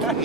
Yep.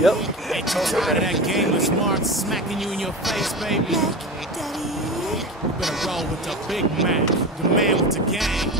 You tired of that game of smart smacking you in your face, baby? daddy You better roll with the Big man, the man with the game.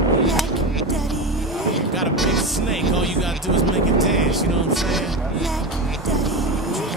Got a big snake, all you gotta do is make it dance, you know what I'm saying?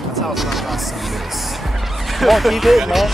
That's how it's done. Come on, keep it, man.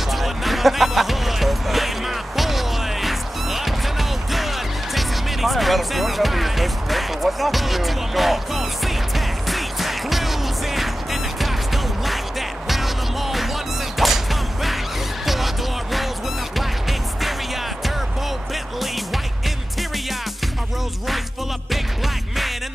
Fine, let him go. Nobody's listening. So what not to do is go.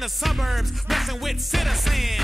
Suburbs messing with citizens,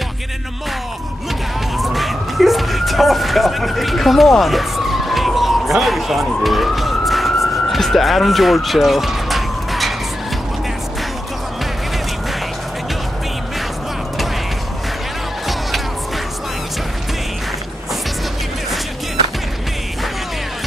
walking in the mall. Look at how I spin. Come on. That'd be funny, dude. It's the Adam George show.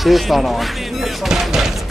See, it's not on.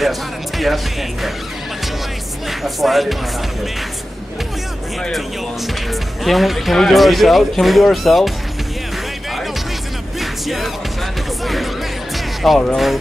Yes, yes, and yes. That's why I didn't run out here. Can we, can we do ourselves? Can we do ourselves? Oh, really?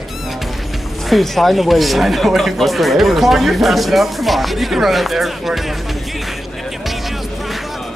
Dude, sign the waiver. I know what What's the waiver? You're fast enough. Come on, you can run up there before anyone.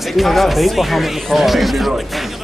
Dude, I got a baseball helmet in the car.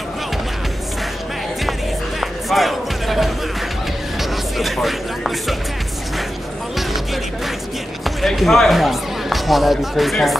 It's gonna be really fun. Come on. Come on, that'd be pretty fun.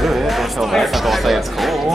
Do it. Don't tell me. Don't say it's cool.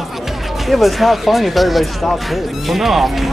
Yeah, but it's not funny if everybody stops hitting. Well, no, I mean,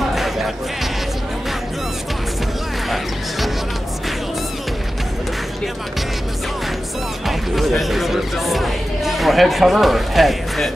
Well, head cover or head? Head.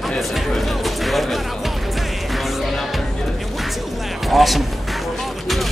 Awesome.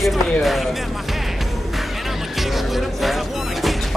Uh,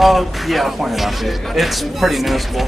Oh, yeah, I'll point it out to you. It's pretty noticeable.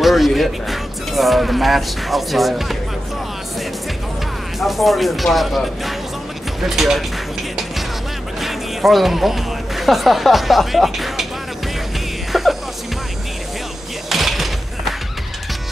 where were you hitting at? Uh, the mats outside. How far did it flap up? 50 yards. Farther than the ball.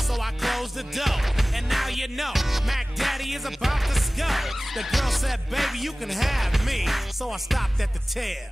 So I closed the door, and now you know Mac Daddy is about to go. The girl said, Baby, you can have me. So I stopped at the tail,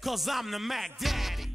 cause I'm the Mac Daddy.